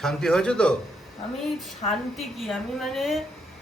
শান্তি হয়েছে তো? আমি শান্তি কি? আমি মানে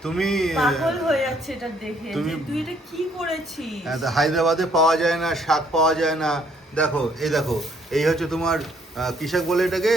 তুমি পাগল হয়ে যাচ্ছে এটা দেখে। তুমি- তুই এটা কি করেছিস? হ্যাঁ, হায়দ্রাবাদে পাওয়া যায় না শাক পাওয়া যায় না। দেখো এই দেখো এই হচ্ছে তোমার আহ, কি শাক বলে এটাকে?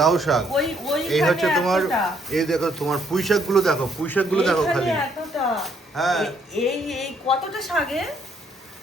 লাউ শাক। এই হচ্ছে তোমার এই দেখো তোমার পুঁই শাকগুলো দেখো পুঁই শাকগুলো দেখো এইখানে খালি। হ্যাঁ। এই এই কতটা শাকে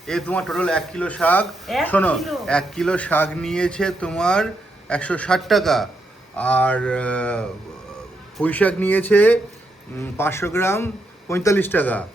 এই তোমার টোটাল এক কিলো শাক। শোনো? এক কিলো শাক নিয়েছে তোমার একশো ষাট টাকা। আর পুঁই শাক নিয়েছে পাঁচশো গ্রাম পঁয়তাল্লিশ টাকা।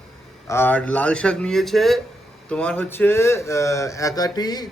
আর লাল শাক নিয়েছে তোমার হচ্ছে আহ, এক আটি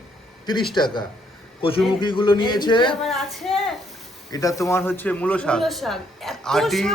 তিরিশ টাকা। কচুমুখিগুলো নিয়েছে এটা তোমার হচ্ছে মূলো শাক। আটি-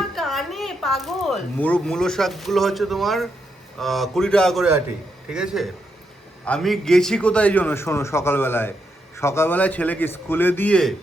পাগল। মূলো শাকগুলো হচ্ছে তোমার কুড়ি টাকা করে আটি ঠিক আছে? আমি গেছি কোথায় জন্য শোনো সকালবেলায়। সকালবেলায় ছেলেকে স্কুলে দিয়ে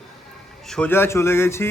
সোজা চলে গেছি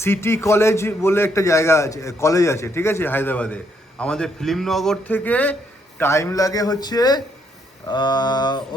সিটি কলেজ বলে একটা জায়গা আছে কলেজ আছে, ঠিক আছে, হায়দ্রাবাদে। আমাদের ফিল্মনগর থেকে টাইম লাগে হচ্ছে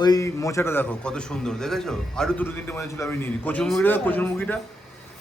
ওই মোচাটা দেখো, কত সুন্দর, দেখেছ? আরও দুটো তিনটে মনে ছিল, আমি নিই কচুরমুখিটা কচুরমুখিটা?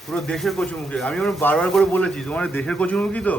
পুরো দেশের কচুমুখি আমি ওর বারবার করে বলেছি, তোমার দেশের কচুমুখি তো?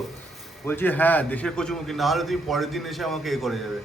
বলছি হ্যাঁ দেশের কচুমুখি না হলে তুমি পরের দিন এসে আমাকে এ করে যাবে।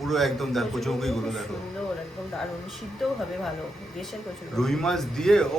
পুরো একদম দেখ কচুমুখিগুলো খুব দেখো। সুন্দর একদম দারুণ। সিদ্ধও হবে ভালো দেশের কচুরি রুই মাছ দিয়ে ও।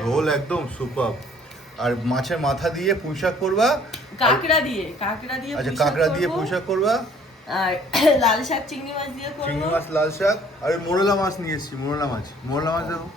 ঝোল একদম সুপার আর মাছের মাথা দিয়ে পুঁইশাক করবা কাঁকড়া দিয়ে কাঁকড়া দিয়ে আচ্ছা কাঁকড়া দিয়ে করব। করবা? আর লাল শাক চিংড়ি মাছ দিয়ে চিংড়ি মাছ লাল শাক আর মোরলা মাছ নিয়ে এসেছি মোরলা মাছ। মোরলা মাছ দেখো।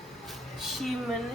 শিম মানে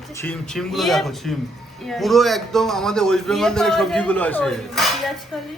ইয়ে- দেখো ছিম ইয়ে- পুরো একদম আমাদের ওয়েস্ট বেঙ্গল থেকে সবজিগুলো আসে। পেঁয়াজকালি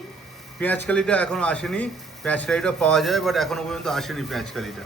পেঁয়াজকালিটা এখনও আসেনি। পেঁয়াজকালিটা পাওয়া যায় বাট এখনও পর্যন্ত আসেনি পেঁয়াজকালিটা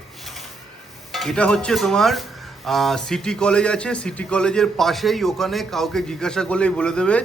এটা হচ্ছে তোমার সিটি কলেজ আছে। সিটি কলেজের পাশেই ওখানে কাউকে জিজ্ঞাসা করলেই বলে দেবে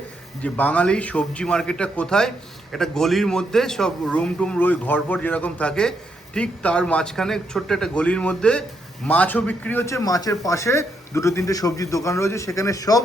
যে বাঙালি সবজি মার্কেটটা কোথায়? এটা গলির মধ্যে সব রুম টুম রই ঘরপর যেরকম থাকে ঠিক তার মাঝখানে ছোট্ট একটা গলির মধ্যে মাছও বিক্রি হচ্ছে। মাছের পাশে দুটো তিনটে সবজির দোকান রয়েছে। সেখানে সব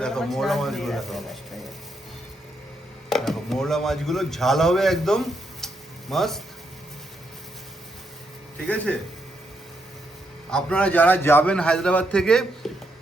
দেখো, মাছ দেখো। দেখো, মোরলা মাছগুলো ঝাল হবে একদম মাস্ট। ঠিক আছে? আপনারা যারা যাবেন হায়দ্রাবাদ থেকে,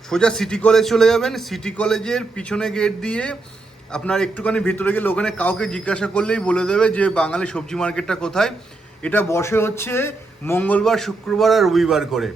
সোজা সিটি কলেজ চলে যাবেন। সিটি কলেজের পিছনে গেট দিয়ে আপনার একটুখানি ভিতরে গেলে ওখানে কাউকে জিজ্ঞাসা করলেই বলে দেবে যে, বাঙালি সবজি মার্কেটটা কোথায়? এটা বসে হচ্ছে মঙ্গলবার, শুক্রবার আর রবিবার করে।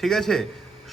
ঠিক আছে?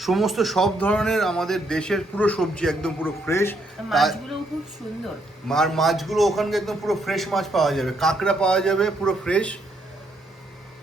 সমস্ত সব ধরনের আমাদের দেশের পুরো সবজি একদম পুরো ফ্রেশ মাছগুলো খুব সুন্দর। আর মাছগুলো ওখানকে একদম পুরো ফ্রেশ মাছ পাওয়া যাবে। কাঁকড়া পাওয়া যাবে পুরো ফ্রেশ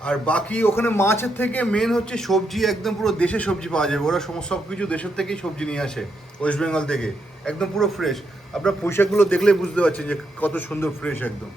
আর বাকি ওখানে মাছের থেকে মেন হচ্ছে সবজি একদম পুরো দেশের সবজি পাওয়া যাবে। ওরা সমস্ত সব কিছু দেশের থেকেই সবজি নিয়ে আসে ওয়েস্ট বেঙ্গল থেকে। একদম পুরো ফ্রেশ আপনার পুঁই শাকগুলো দেখলেই বুঝতে পারছেন যে কত সুন্দর ফ্রেশ একদম।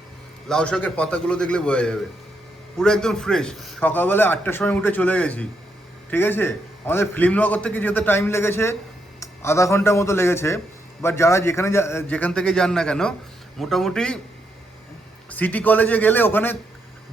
লাউ শাকের পাতাগুলো দেখলে বোঝা যাবে। পুরো একদম ফ্রেশ সকালবেলা আটটার সময় উঠে চলে গেছি। ঠিক আছে? আমাদের ফিল্ম ফিল্মনগর থেকে যেতে টাইম লেগেছে, আধা ঘণ্টা মতো লেগেছে বাট যারা যেখানে যেখান থেকে যান না কেন, মোটামুটি সিটি কলেজে গেলে ওখানে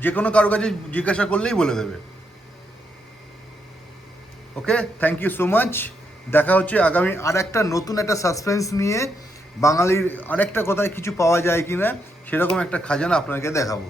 যে কোনো কারও কাছে জিজ্ঞাসা করলেই বলে দেবে। Okay thank you so much দেখা হচ্ছে আগামী আর একটা নতুন একটা সাসপেন্স নিয়ে। বাঙালির আরেকটা কোথায় কিছু পাওয়া যায় কি না সেরকম একটা খাজানা আপনাকে দেখাবো।